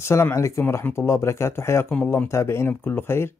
السلام عليكم ورحمة الله وبركاته. حياكم الله متابعينا بكل خير.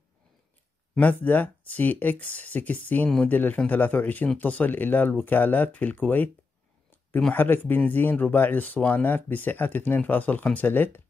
مازدا CX 60 موديل 2023 تصل إلى الوكالات في الكويت بمحرك بنزين رباعي الأسطوانات بسعة 2.5 لتر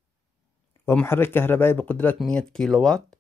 ومحرك كهربائي بقدرة 100 كيلووات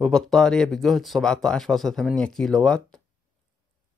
وبطارية بجهد 17.8 كيلووات.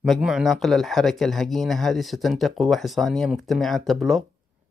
مجموع ناقل الحركة الهجينة هذه ستنتج قوة حصانية مجتمعة تبلغ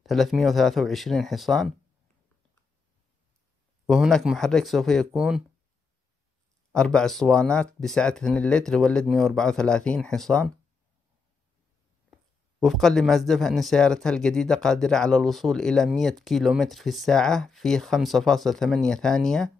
323 حصان وهناك محرك سوف يكون أربع اسطوانات بسعة اثنين لتر يولد مية وأربعة وثلاثين حصان. وفقا لمازدا فإن سيارتها الجديدة قادرة على الوصول إلى مية كيلو متر في الساعة في خمسة فاصلة ثمانية ثانية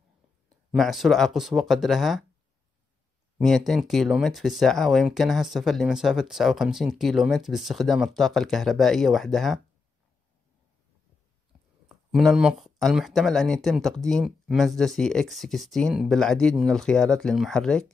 مع سرعة قصوى قدرها ميتين كيلو متر في الساعة ويمكنها السفر لمسافة تسعة وخمسين كيلو متر باستخدام الطاقة الكهربائية وحدها. من المحتمل أن يتم تقديم مازدا CX 60 بالعديد من الخيارات للمحرك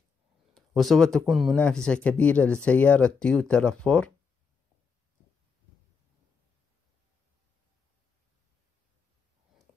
وسوف تكون منافسة كبيرة لسيارة تويوتا RAV4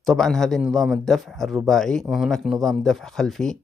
طبعا هذا نظام الدفع الرباعي وهناك نظام دفع خلفي.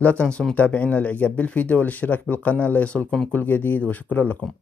لا تنسوا متابعينا الإعجاب بالفيديو والاشتراك بالقناة ليصلكم كل جديد وشكرا لكم.